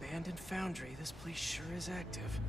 abandoned foundry, this place sure is active.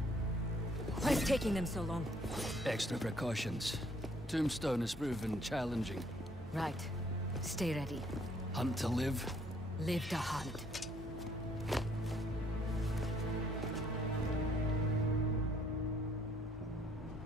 What is taking them so long? Extra precautions. Tombstone has proven challenging. Right. Stay ready. Hunt to live. Live to hunt.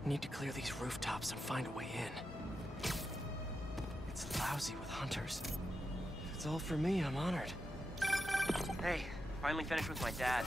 Need to clear these rooftops and find a way in. It's lousy with hunters. If it's all for me, I'm honored. Hey, finally finished with my dad.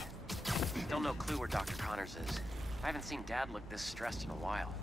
Still no clue where Dr. Connors is. I haven't seen Dad look this stressed in a while.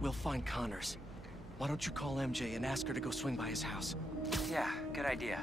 We'll find Connors. Why don't you call MJ and ask her to go swing by his house? Yeah, good idea.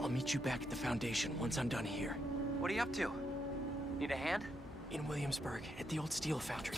I'll meet you back at the Foundation once I'm done here. What are you up to? Need a hand? In Williamsburg, at the old steel foundry.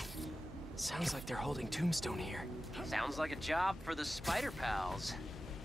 Sounds like they're holding Tombstone here. Sounds like a job for the Spider Pals.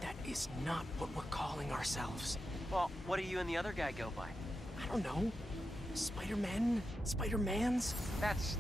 That is not what we're calling ourselves. Well, what do you and the other guy go by? I don't know. Spider-Men? Spider-Mans? That's...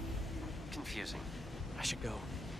confusing. I should go.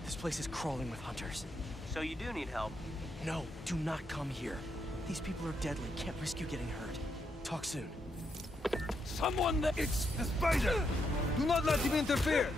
This place is crawling with hunters. So you do need help. No, do not come here. These people are deadly. Can't risk you getting hurt. Talk soon. Someone that... It's the spider! Do not let him interfere!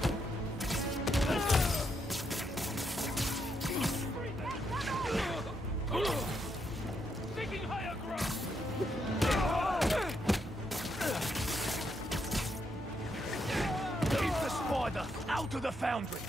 Out the foundry!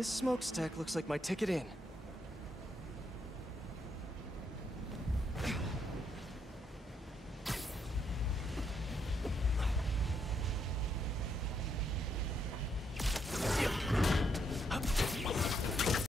This smokestack looks like my ticket in.